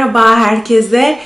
Merhaba herkese.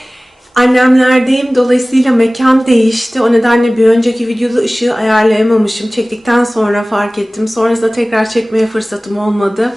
Annemlerdeyim. Dolayısıyla mekan değişti. O nedenle bir önceki videoda ışığı ayarlayamamışım. Çektikten sonra fark ettim. Sonrasında tekrar çekmeye fırsatım olmadı.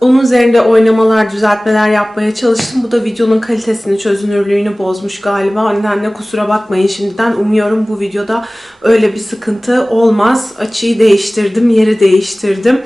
Onun üzerinde oynamalar, düzeltmeler yapmaya çalıştım. Bu da videonun kalitesini, çözünürlüğünü bozmuş galiba. O nedenle kusura bakmayın şimdiden. Umuyorum bu videoda öyle bir sıkıntı olmaz. Açıyı değiştirdim, yeri değiştirdim.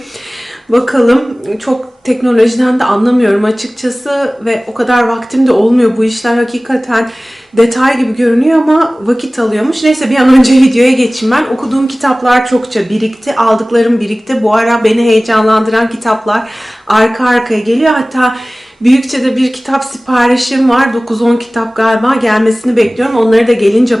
Bakalım çok teknolojiden de anlamıyorum açıkçası ve o kadar vaktim de olmuyor. Bu işler hakikaten detay gibi görünüyor ama vakit alıyormuş. Neyse bir an önce videoya geçeyim ben. Okuduğum kitaplar çokça birikti. Aldıklarım birikti. Bu ara beni heyecanlandıran kitaplar arka arkaya geliyor. Hatta Büyükçe'de bir kitap siparişim var. 9-10 kitap galiba gelmesini bekliyorum. Onları da gelince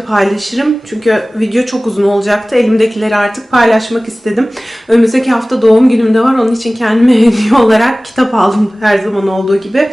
paylaşırım. Çünkü video çok uzun olacaktı. Elimdekileri artık paylaşmak istedim. Önümüzdeki hafta doğum günüm de var. Onun için kendime hediye olarak kitap aldım her zaman olduğu gibi.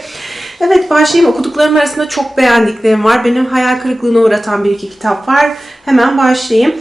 Evet başlayayım. Okuduklarım arasında çok beğendiklerim var. Benim hayal kırıklığına uğratan bir iki kitap var. Hemen başlayayım.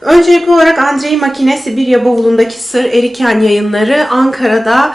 Öncelikli olarak Andrei Makine Sibirya Bavulu'ndaki Sır Eriken yayınları Ankara'da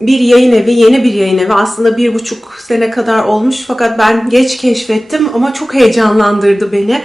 bir yayın evi, yeni bir yayın evi. Aslında bir buçuk sene kadar olmuş fakat ben geç keşfettim ama çok heyecanlandırdı beni.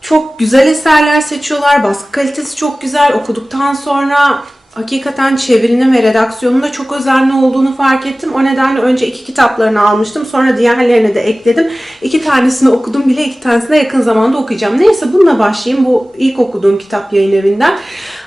Çok güzel eserler seçiyorlar, baskı kalitesi çok güzel. Okuduktan sonra hakikaten çevirinin ve redaksiyonun da çok özenli olduğunu fark ettim. O nedenle önce iki kitaplarını almıştım. Sonra diğerlerini de ekledim. İki tanesini okudum bile iki tanesini yakın zamanda okuyacağım. Neyse bununla başlayayım. Bu ilk okuduğum kitap yayın evinden.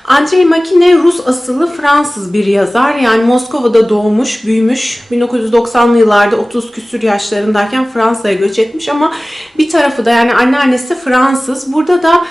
Andrei Makine Rus asıllı Fransız bir yazar. Yani Moskova'da doğmuş, büyümüş. 1990'lı yıllarda 30 küsür yaşlarındayken Fransa'ya göç etmiş ama bir tarafı da yani anneannesi Fransız. Burada da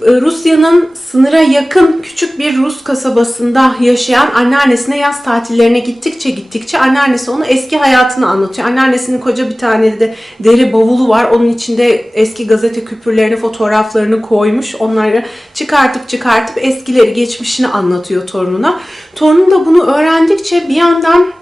Rusya'nın sınıra yakın küçük bir Rus kasabasında yaşayan anneannesine yaz tatillerine gittikçe gittikçe anneannesi onu eski hayatını anlatıyor. Anneannesinin koca bir tane de deri bavulu var. Onun içinde eski gazete küpürlerini, fotoğraflarını koymuş. Onları çıkartıp çıkartıp eskileri, geçmişini anlatıyor torununa. Torunu da bunu öğrendikçe bir yandan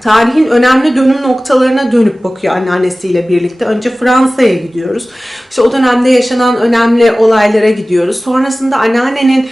tarihin önemli dönüm noktalarına dönüp bakıyor anneannesiyle birlikte. Önce Fransa'ya gidiyoruz. İşte o dönemde yaşanan önemli olaylara gidiyoruz. Sonrasında anneannenin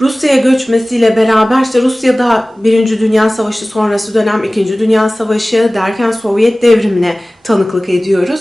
Rusya'ya göçmesiyle beraber işte Rusya'da Birinci Dünya Savaşı sonrası dönem İkinci Dünya Savaşı derken Sovyet devrimine tanıklık ediyoruz.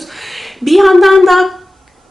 Bir yandan da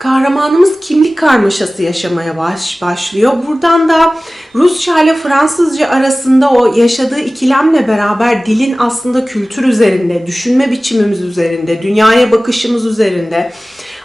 kahramanımız kimlik karmaşası yaşamaya baş, başlıyor. Buradan da Rusça ile Fransızca arasında o yaşadığı ikilemle beraber dilin aslında kültür üzerinde, düşünme biçimimiz üzerinde, dünyaya bakışımız üzerinde,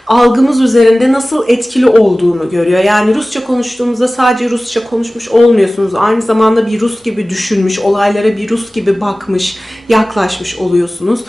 algımız üzerinde nasıl etkili olduğunu görüyor. Yani Rusça konuştuğumuzda sadece Rusça konuşmuş olmuyorsunuz. Aynı zamanda bir Rus gibi düşünmüş, olaylara bir Rus gibi bakmış, yaklaşmış oluyorsunuz.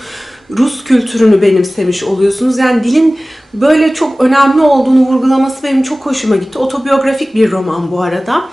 Rus kültürünü benimsemiş oluyorsunuz. Yani dilin böyle çok önemli olduğunu vurgulaması benim çok hoşuma gitti. Otobiyografik bir roman bu arada.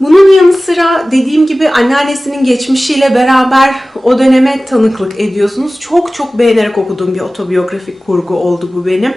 Bunun yanı sıra dediğim gibi anneannesinin geçmişiyle beraber o döneme tanıklık ediyorsunuz. Çok çok beğenerek okuduğum bir otobiyografik kurgu oldu bu benim.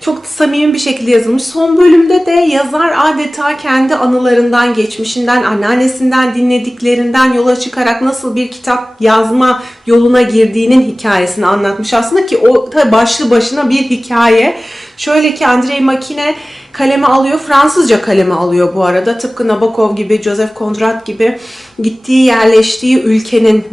Çok samimi bir şekilde yazılmış. Son bölümde de yazar adeta kendi anılarından, geçmişinden, anneannesinden dinlediklerinden yola çıkarak nasıl bir kitap yazma yoluna girdiğinin hikayesini anlatmış aslında ki o da başlı başına bir hikaye. Şöyle ki Andrei Makine kaleme alıyor. Fransızca kaleme alıyor bu arada. Tıpkı Nabokov gibi, Joseph Conrad gibi gittiği, yerleştiği ülkenin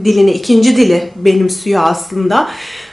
dilini, ikinci dili benimsiyor aslında.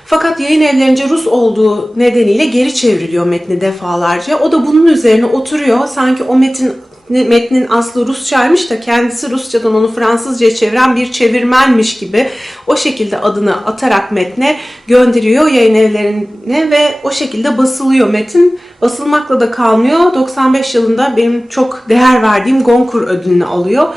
Fakat yayın evlerince Rus olduğu nedeniyle geri çevriliyor metni defalarca. O da bunun üzerine oturuyor. Sanki o metin metnin aslı Rusçaymış da kendisi Rusçadan onu Fransızca'ya çeviren bir çevirmenmiş gibi o şekilde adını atarak metne gönderiyor yayın evlerine ve o şekilde basılıyor metin. Basılmakla da kalmıyor. 95 yılında benim çok değer verdiğim Goncourt ödülünü alıyor.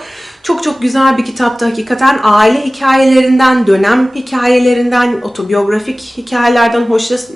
Çok çok güzel bir kitaptı hakikaten. Aile hikayelerinden, dönem hikayelerinden, otobiyografik hikayelerden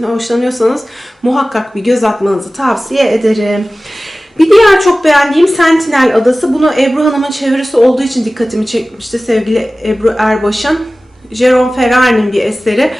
hoşlanıyorsanız muhakkak bir göz atmanızı tavsiye ederim. Bir diğer çok beğendiğim Sentinel Adası. Bunu Ebru Hanım'ın çevirisi olduğu için dikkatimi çekmişti sevgili Ebru Erbaş'ın. Jérôme Ferrari'nin bir eseri.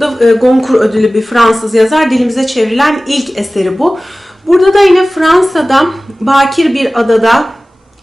Da Goncourt ödülü bir Fransız yazar. Dilimize çevrilen ilk eseri bu. Burada da yine Fransa'da bakir bir adada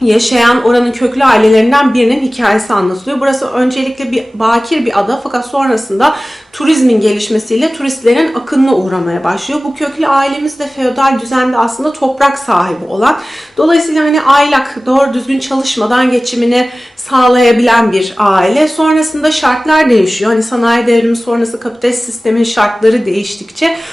yaşayan oranın köklü ailelerinden birinin hikayesi anlatılıyor. Burası öncelikle bir bakir bir ada fakat sonrasında turizmin gelişmesiyle turistlerin akınına uğramaya başlıyor. Bu köklü ailemiz de feodal düzende aslında toprak sahibi olan. Dolayısıyla hani aylak doğru düzgün çalışmadan geçimini sağlayabilen bir aile. Sonrasında şartlar değişiyor. Hani sanayi devrimi sonrası kapitalist sistemin şartları değiştikçe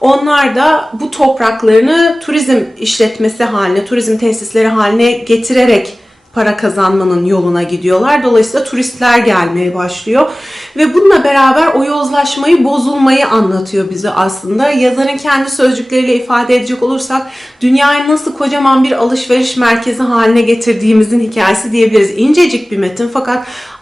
onlar da bu topraklarını turizm işletmesi haline, turizm tesisleri haline getirerek para kazanmanın yoluna gidiyorlar. Dolayısıyla turistler gelmeye başlıyor. Ve bununla beraber o yozlaşmayı, bozulmayı anlatıyor bize aslında. Yazarın kendi sözcükleriyle ifade edecek olursak dünyayı nasıl kocaman bir alışveriş merkezi haline getirdiğimizin hikayesi diyebiliriz. İncecik bir metin fakat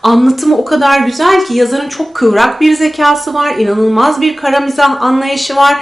anlatımı o kadar güzel ki yazarın çok kıvrak bir zekası var, inanılmaz bir kara mizah anlayışı var.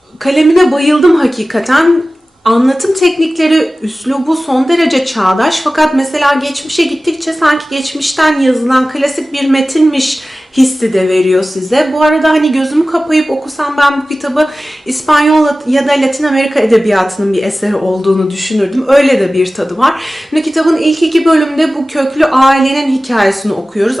Kalemine bayıldım hakikaten. Anlatım teknikleri, üslubu son derece çağdaş fakat mesela geçmişe gittikçe sanki geçmişten yazılan klasik bir metinmiş hissi de veriyor size. Bu arada hani gözümü kapayıp okusam ben bu kitabı İspanyol ya da Latin Amerika edebiyatının bir eseri olduğunu düşünürdüm. Öyle de bir tadı var. Ve kitabın ilk iki bölümde bu köklü ailenin hikayesini okuyoruz.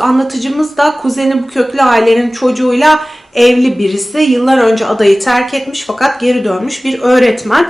Anlatıcımız da kuzeni bu köklü ailenin çocuğuyla evli birisi. Yıllar önce adayı terk etmiş fakat geri dönmüş bir öğretmen.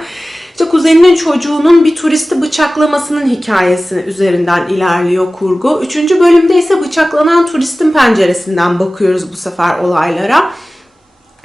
İşte kuzeninin çocuğunun bir turisti bıçaklamasının hikayesi üzerinden ilerliyor kurgu. Üçüncü bölümde ise bıçaklanan turistin penceresinden bakıyoruz bu sefer olaylara.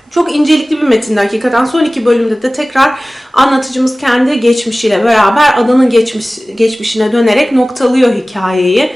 Çok incelikli bir metinde hakikaten. Son iki bölümde de tekrar anlatıcımız kendi geçmişiyle beraber adanın geçmiş, geçmişine dönerek noktalıyor hikayeyi.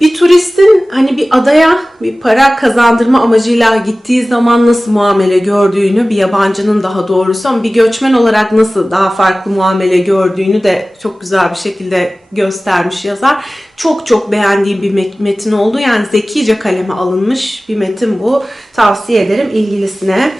Bir turistin hani bir adaya bir para kazandırma amacıyla gittiği zaman nasıl muamele gördüğünü bir yabancının daha doğrusu ama bir göçmen olarak nasıl daha farklı muamele gördüğünü de çok güzel bir şekilde göstermiş yazar. Çok çok beğendiğim bir metin oldu. Yani zekice kaleme alınmış bir metin bu. Tavsiye ederim ilgilisine.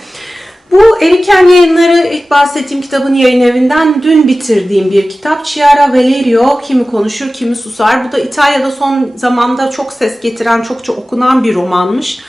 Bu Eriken Yayınları ilk bahsettiğim kitabın yayın evinden dün bitirdiğim bir kitap. Chiara Valerio kimi konuşur kimi susar. Bu da İtalya'da son zamanda çok ses getiren, çokça okunan bir romanmış.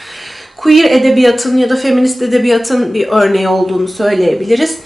Queer edebiyatın ya da feminist edebiyatın bir örneği olduğunu söyleyebiliriz.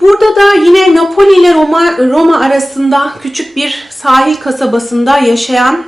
Burada da yine Napoli ile Roma, Roma arasında küçük bir sahil kasabasında yaşayan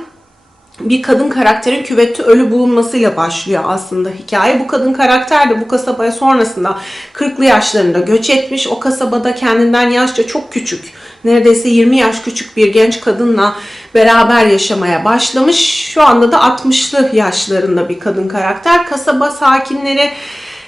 bir kadın karakterin küvette ölü bulunmasıyla başlıyor aslında hikaye. Bu kadın karakter de bu kasabaya sonrasında 40'lı yaşlarında göç etmiş. O kasabada kendinden yaşça çok küçük, neredeyse 20 yaş küçük bir genç kadınla beraber yaşamaya başlamış. Şu anda da 60'lı yaşlarında bir kadın karakter. Kasaba sakinleri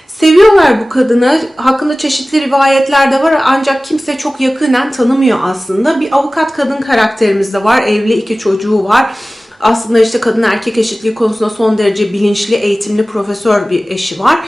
Seviyorlar bu kadını. Hakkında çeşitli rivayetler de var ancak kimse çok yakından tanımıyor aslında. Bir avukat kadın karakterimiz de var. Evli iki çocuğu var aslında işte kadın erkek eşitliği konusunda son derece bilinçli, eğitimli, profesör bir eşi var.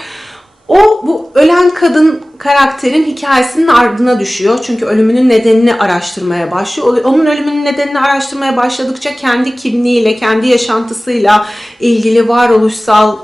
O bu ölen kadın karakterin hikayesinin ardına düşüyor. Çünkü ölümünün nedenini araştırmaya başlıyor. Onun ölümünün nedenini araştırmaya başladıkça kendi kimliğiyle, kendi yaşantısıyla ilgili varoluşsal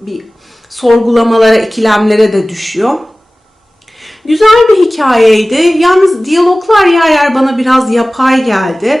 bir sorgulamalara, ikilemlere de düşüyor. Güzel bir hikayeydi. Yalnız diyaloglar yer yer bana biraz yapay geldi.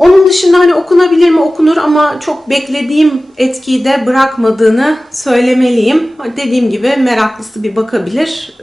Onun dışında hani okunabilir mi okunur ama çok beklediğim etkiyi de bırakmadığını söylemeliyim. Dediğim gibi meraklısı bir bakabilir.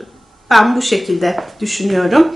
Ben bu şekilde düşünüyorum.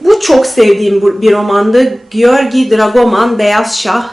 Bu çok sevdiğim bir romandı. Georgi Dragoman, Beyaz Şah.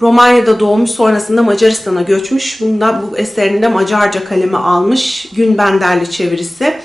Romanya'da doğmuş sonrasında Macaristan'a göçmüş. Bunda bu eserinde Macarca kalemi almış. Gün Benderli çevirisi.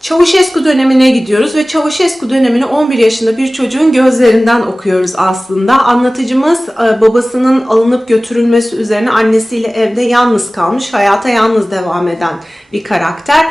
Çavuşesku dönemine gidiyoruz ve Çavuşesku dönemini 11 yaşında bir çocuğun gözlerinden okuyoruz aslında. Anlatıcımız e, babasının alınıp götürülmesi üzerine annesiyle evde yalnız kalmış, hayata yalnız devam eden bir karakter.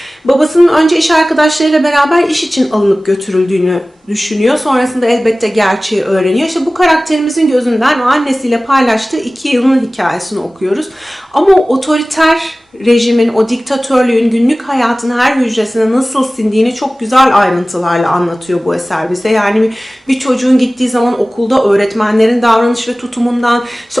Babasının önce iş arkadaşlarıyla beraber iş için alınıp götürüldüğünü düşünüyor. Sonrasında elbette gerçeği öğreniyor. İşte bu karakterimizin gözünden o annesiyle paylaştığı iki yılın hikayesini okuyoruz. Ama o otoriter rejimin, o diktatörlüğün günlük hayatın her hücresine nasıl sindiğini çok güzel ayrıntılarla anlatıyor bu eser bize. Yani bir çocuğun gittiği zaman okulda öğretmenlerin davranış ve tutumundan, işte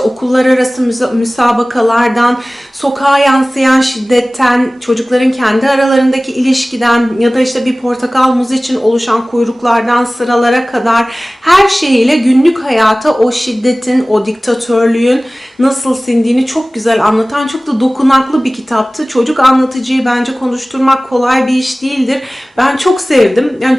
okullar arası müsabakalardan, sokağa yansıyan şiddetten, çocukların kendi aralarındaki ilişkiden ya da işte bir portakal muz için oluşan kuyruklardan sıralara kadar her şeyiyle günlük hayata o şiddetin, o diktatörlüğün nasıl sindiğini çok güzel anlatan çok da dokunaklı bir kitaptı. Çocuk anlatıcıyı bence konuşturmak kolay bir iş değildir. Ben çok sevdim. Yani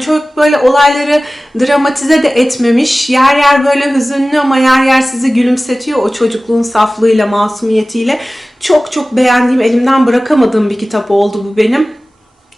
çok böyle olayları dramatize de etmemiş. Yer yer böyle hüzünlü ama yer yer sizi gülümsetiyor o çocukluğun saflığıyla, masumiyetiyle. Çok çok beğendiğim, elimden bırakamadığım bir kitap oldu bu benim.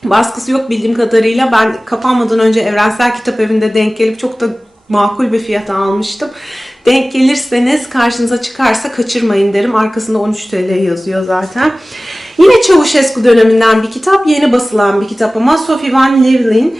Baskısı yok bildiğim kadarıyla. Ben kapanmadan önce Evrensel Kitap Evi'nde denk gelip çok da makul bir fiyata almıştım. Denk gelirseniz karşınıza çıkarsa kaçırmayın derim. Arkasında 13 TL yazıyor zaten. Yine Çavuşescu döneminden bir kitap. Yeni basılan bir kitap ama Sophie Van Leeuwen.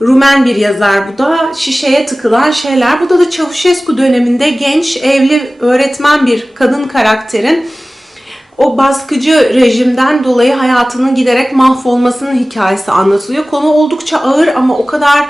Rumen bir yazar bu da. Şişeye tıkılan şeyler. Bu da da Çavuşescu döneminde genç evli öğretmen bir kadın karakterin o baskıcı rejimden dolayı hayatının giderek mahvolmasının hikayesi anlatılıyor. Konu oldukça ağır ama o kadar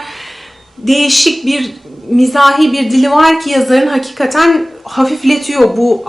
değişik bir mizahi bir dili var ki yazarın hakikaten hafifletiyor bu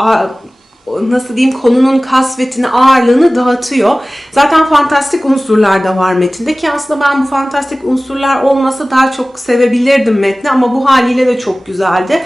nasıl diyeyim konunun kasvetini, ağırlığını dağıtıyor. Zaten fantastik unsurlar da var metinde ki aslında ben bu fantastik unsurlar olmasa daha çok sevebilirdim metni ama bu haliyle de çok güzeldi.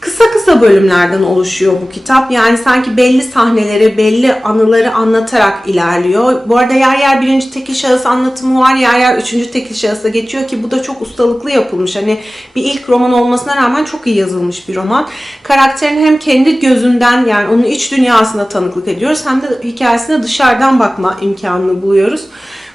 Kısa kısa bölümlerden oluşuyor bu kitap. Yani sanki belli sahneleri, belli anıları anlatarak ilerliyor. Bu arada yer yer birinci tekil şahıs anlatımı var, yer yer üçüncü tekil şahısa geçiyor ki bu da çok ustalıklı yapılmış. Hani bir ilk roman olmasına rağmen çok iyi yazılmış bir roman. Karakterin hem kendi gözünden yani onun iç dünyasına tanıklık ediyoruz hem de hikayesine dışarıdan bakma imkanını buluyoruz.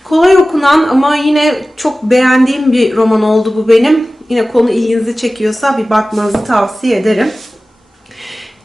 Kolay okunan ama yine çok beğendiğim bir roman oldu bu benim. Yine konu ilginizi çekiyorsa bir bakmanızı tavsiye ederim.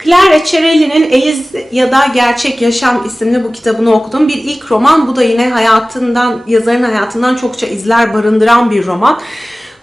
Claire Eccerelli'nin Eliz ya da Gerçek Yaşam isimli bu kitabını okudum. Bir ilk roman. Bu da yine hayatından, yazarın hayatından çokça izler barındıran bir roman.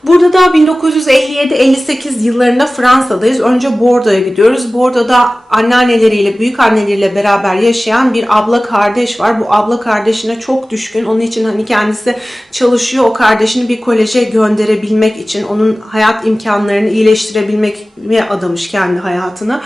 Burada da 1957-58 yıllarında Fransa'dayız. Önce Bordeaux'a gidiyoruz. Bordeaux'da anneanneleriyle, büyük anneleriyle beraber yaşayan bir abla kardeş var. Bu abla kardeşine çok düşkün. Onun için hani kendisi çalışıyor. O kardeşini bir koleje gönderebilmek için, onun hayat imkanlarını iyileştirebilmek adamış kendi hayatını.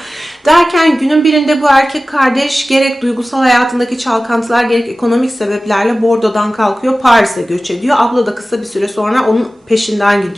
Derken günün birinde bu erkek kardeş gerek duygusal hayatındaki çalkantılar gerek ekonomik sebeplerle Bordeaux'dan kalkıyor Paris'e göç ediyor. Abla da kısa bir süre sonra onun peşinden gidiyor.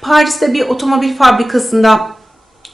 Paris'te bir otomobil fabrikasında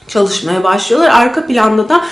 çalışmaya başlıyorlar. Arka planda da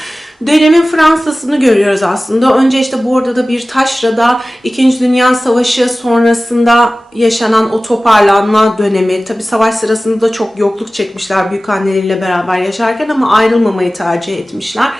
dönemin Fransa'sını görüyoruz aslında. Önce işte bu arada da bir taşrada 2. Dünya Savaşı sonrasında yaşanan o toparlanma dönemi. Tabi savaş sırasında da çok yokluk çekmişler büyük anneleriyle beraber yaşarken ama ayrılmamayı tercih etmişler.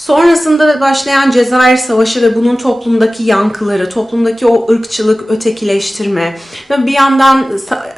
Sonrasında başlayan Cezayir Savaşı ve bunun toplumdaki yankıları, toplumdaki o ırkçılık, ötekileştirme ve bir yandan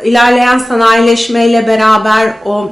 ilerleyen sanayileşmeyle beraber o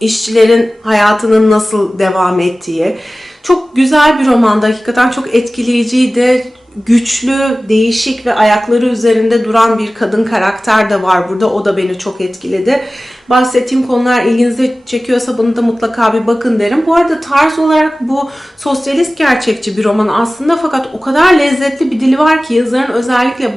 işçilerin hayatının nasıl devam ettiği. Çok güzel bir romandı. Hakikaten çok etkileyiciydi. Güçlü, değişik ve ayakları üzerinde duran bir kadın karakter de var burada. O da beni çok etkiledi. Bahsettiğim konular ilginizi çekiyorsa bunu da mutlaka bir bakın derim. Bu arada tarz olarak bu sosyalist gerçekçi bir roman aslında fakat o kadar lezzetli bir dili var ki yazarın özellikle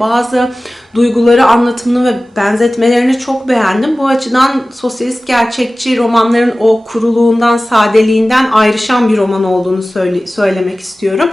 bazı duyguları, anlatımını ve benzetmelerini çok beğendim. Bu açıdan sosyalist gerçekçi romanların o kuruluğundan, sadeliğinden ayrışan bir roman olduğunu söyle söylemek istiyorum.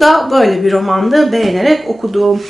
Da böyle bir romandı. Beğenerek okuduğum.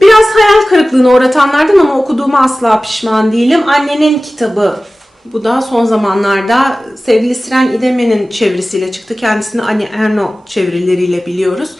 Biraz hayal kırıklığına uğratanlardan ama okuduğuma asla pişman değilim. Annenin kitabı bu da son zamanlarda sevgili Siren İdeme'nin çevirisiyle çıktı. Kendisini Annie Erno çevirileriyle biliyoruz.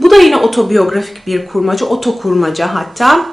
Bu da yine otobiyografik bir kurmaca, otokurmaca hatta.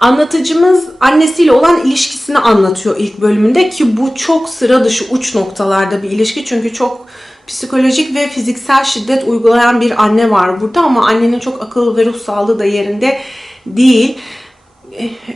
Anlatıcımız annesiyle olan ilişkisini anlatıyor ilk bölümünde ki bu çok sıra dışı uç noktalarda bir ilişki. Çünkü çok psikolojik ve fiziksel şiddet uygulayan bir anne var burada ama annenin çok akıl ve ruh sağlığı da yerinde değil.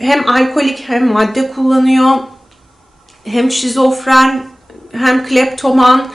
Hem alkolik hem madde kullanıyor, hem şizofren, hem kleptoman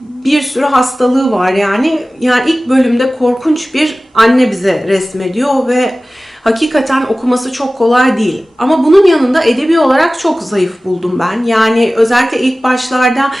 bir sürü hastalığı var yani. Yani ilk bölümde korkunç bir anne bize resmediyor ve hakikaten okuması çok kolay değil. Ama bunun yanında edebi olarak çok zayıf buldum ben. Yani özellikle ilk başlarda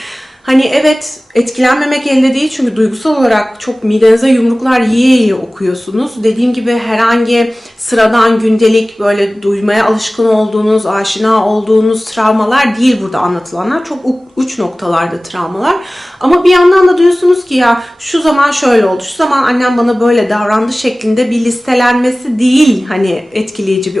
Hani evet etkilenmemek elde değil çünkü duygusal olarak çok midenize yumruklar yiye yiye okuyorsunuz. Dediğim gibi herhangi sıradan gündelik böyle duymaya alışkın olduğunuz, aşina olduğunuz travmalar değil burada anlatılanlar. Çok uç noktalarda travmalar. Ama bir yandan da diyorsunuz ki ya şu zaman şöyle oldu, şu zaman annem bana böyle davrandı şeklinde bir listelenmesi değil hani etkileyici bir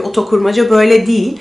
otokurmaca böyle değil.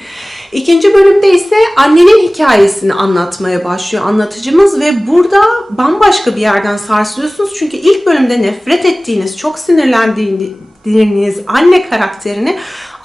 İkinci bölümde ise annenin hikayesini anlatmaya başlıyor anlatıcımız ve burada bambaşka bir yerden sarsılıyorsunuz. Çünkü ilk bölümde nefret ettiğiniz, çok sinirlendiğiniz anne karakterini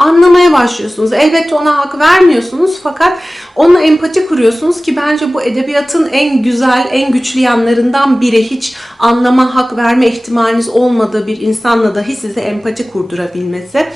anlamaya başlıyorsunuz. Elbette ona hak vermiyorsunuz fakat onunla empati kuruyorsunuz ki bence bu edebiyatın en güzel, en güçlü yanlarından biri. Hiç anlama, hak verme ihtimaliniz olmadığı bir insanla dahi size empati kurdurabilmesi.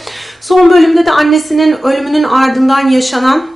Son bölümde de annesinin ölümünün ardından yaşanan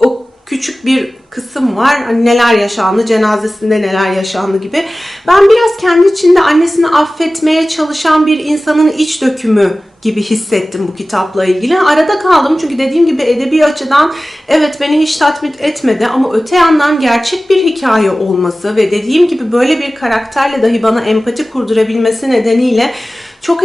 o küçük bir kısım var. Hani neler yaşandı, cenazesinde neler yaşandı gibi. Ben biraz kendi içinde annesini affetmeye çalışan bir insanın iç dökümü gibi hissettim bu kitapla ilgili. Arada kaldım çünkü dediğim gibi edebi açıdan evet beni hiç tatmin etmedi ama öte yandan gerçek bir hikaye olması ve dediğim gibi böyle bir karakterle dahi bana empati kurdurabilmesi nedeniyle çok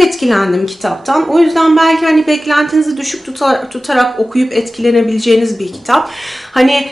etkilendim kitaptan. O yüzden belki hani beklentinizi düşük tutar, tutarak okuyup etkilenebileceğiniz bir kitap. Hani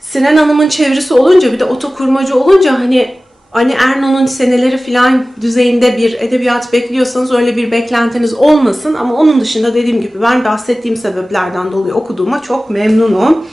Sinan Hanım'ın çevirisi olunca bir de otokurmacı olunca hani Ani Erno'nun seneleri filan düzeyinde bir edebiyat bekliyorsanız öyle bir beklentiniz olmasın. Ama onun dışında dediğim gibi ben bahsettiğim sebeplerden dolayı okuduğuma çok memnunum.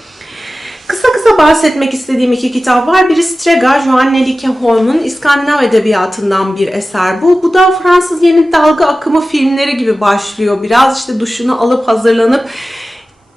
Kısa kısa bahsetmek istediğim iki kitap var. Biri Strega, Joan Nelike Holm'un İskandinav Edebiyatı'ndan bir eser bu. Bu da Fransız yeni dalga akımı filmleri gibi başlıyor. Biraz işte duşunu alıp hazırlanıp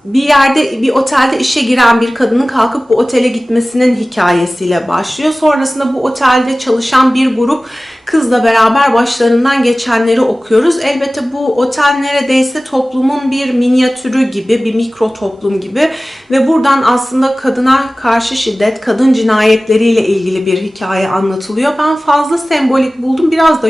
bir yerde bir otelde işe giren bir kadının kalkıp bu otele gitmesinin hikayesiyle başlıyor. Sonrasında bu otelde çalışan bir grup kızla beraber başlarından geçenleri okuyoruz. Elbette bu otel neredeyse toplumun bir minyatürü gibi, bir mikro toplum gibi ve buradan aslında kadına karşı şiddet, kadın cinayetleriyle ilgili bir hikaye anlatılıyor. Ben fazla sembolik buldum. Biraz da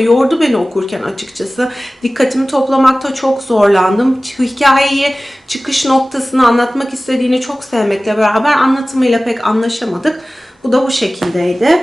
yordu beni okurken açıkçası. Dikkatimi toplamakta çok zorlandım. Hikayeyi çıkış noktasını anlatmak istediğini çok sevmekle beraber anlatımıyla pek anlaşamadık. Bu da bu şekildeydi.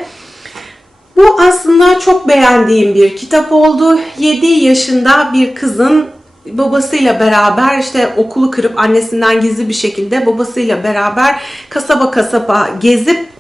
Bu aslında çok beğendiğim bir kitap oldu. 7 yaşında bir kızın babasıyla beraber işte okulu kırıp annesinden gizli bir şekilde babasıyla beraber kasaba kasaba gezip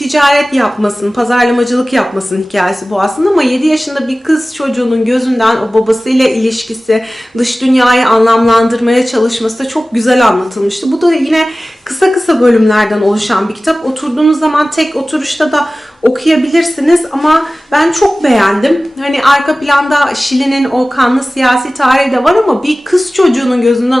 ticaret yapmasın, pazarlamacılık yapmasın hikayesi bu aslında ama 7 yaşında bir kız çocuğunun gözünden o babasıyla ilişkisi, dış dünyayı anlamlandırmaya çalışması da çok güzel anlatılmıştı. Bu da yine kısa kısa bölümlerden oluşan bir kitap. Oturduğunuz zaman tek oturuşta da okuyabilirsiniz ama ben çok beğendim. Hani arka planda Şili'nin o kanlı siyasi tarihi de var ama bir kız çocuğunun gözünden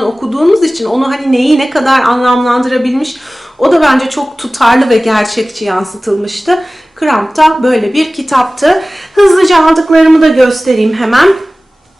okuduğunuz için onu hani neyi ne kadar anlamlandırabilmiş o da bence çok tutarlı ve gerçekçi yansıtılmıştı. Kramp'ta böyle bir kitaptı. Hızlıca aldıklarımı da göstereyim hemen.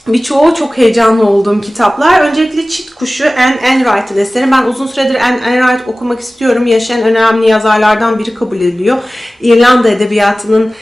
Birçoğu çok heyecanlı olduğum kitaplar. Öncelikle Çit Kuşu Anne Enright'ın eseri. Ben uzun süredir Anne Enright okumak istiyorum. Yaşayan önemli yazarlardan biri kabul ediliyor. İrlanda edebiyatının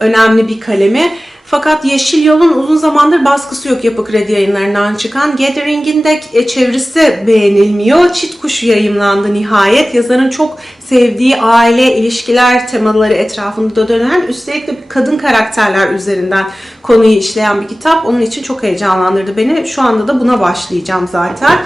önemli bir kalemi. Fakat Yeşil Yol'un uzun zamandır baskısı yok Yapı Kredi yayınlarından çıkan. Gathering'in de e, çevresi beğenilmiyor. Çit Kuşu yayımlandı nihayet. Yazarın çok sevdiği aile, ilişkiler temaları etrafında dönen, üstelik de kadın karakterler üzerinden konuyu işleyen bir kitap. Onun için çok heyecanlandırdı beni. Şu anda da buna başlayacağım zaten.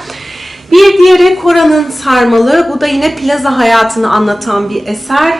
Bir diğeri Kora'nın Sarmalı. Bu da yine plaza hayatını anlatan bir eser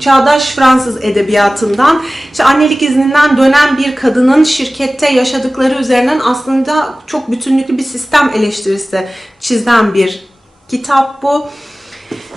çağdaş Fransız edebiyatından işte annelik izninden dönen bir kadının şirkette yaşadıkları üzerinden aslında çok bütünlüklü bir sistem eleştirisi çizen bir kitap bu.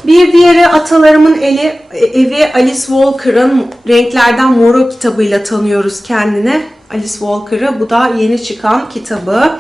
Bir diğeri Atalarımın Eli, Evi Alice Walker'ın Renklerden Moru kitabıyla tanıyoruz kendini. Alice Walker'ı. Bu da yeni çıkan kitabı.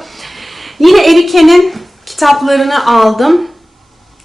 Yine Erike'nin kitaplarını aldım.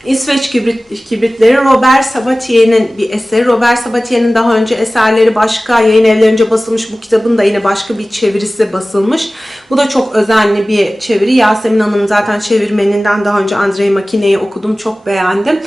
İsveç kibrit, kibritleri Robert Sabatier'in bir eseri. Robert Sabatier'in daha önce eserleri başka yayın evlerince basılmış. Bu kitabın da yine başka bir çevirisi basılmış. Bu da çok özenli bir çeviri. Yasemin Hanım'ın zaten çevirmeninden daha önce Andrei Makine'yi okudum. Çok beğendim.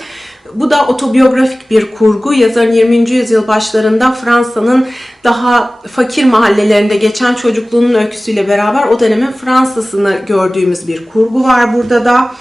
Bu da otobiyografik bir kurgu. Yazarın 20. yüzyıl başlarında Fransa'nın daha fakir mahallelerinde geçen çocukluğunun öyküsüyle beraber o dönemin Fransa'sını gördüğümüz bir kurgu var burada da.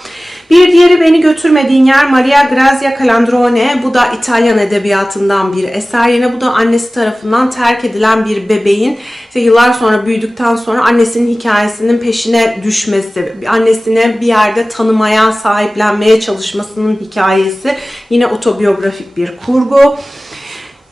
Bir diğeri beni götürmediğin yer Maria Grazia Calandrone. Bu da İtalyan edebiyatından bir eser. Yine bu da annesi tarafından terk edilen bir bebeğin işte yıllar sonra büyüdükten sonra annesinin hikayesinin peşine düşmesi, annesine bir yerde tanımaya, sahiplenmeye çalışmasının hikayesi. Yine otobiyografik bir kurgu.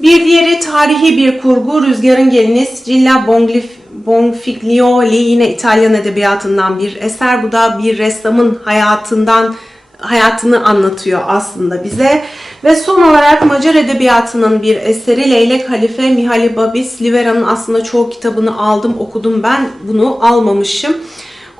Bir diğeri tarihi bir kurgu. Rüzgarın Gelini Sicilla Bonglif Bonfiglioli yine İtalyan edebiyatından bir eser. Bu da bir ressamın hayatından hayatını anlatıyor aslında bize. Ve son olarak Macar Edebiyatı'nın bir eseri Leylek Halife Mihaly Babis. Livera'nın aslında çoğu kitabını aldım, okudum. Ben bunu almamışım.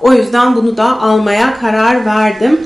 O yüzden bunu da almaya karar verdim.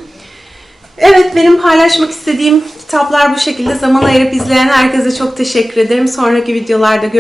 Evet benim paylaşmak istediğim kitaplar bu şekilde. Zaman ayırıp izleyen herkese çok teşekkür ederim. Sonraki videolarda görüşmek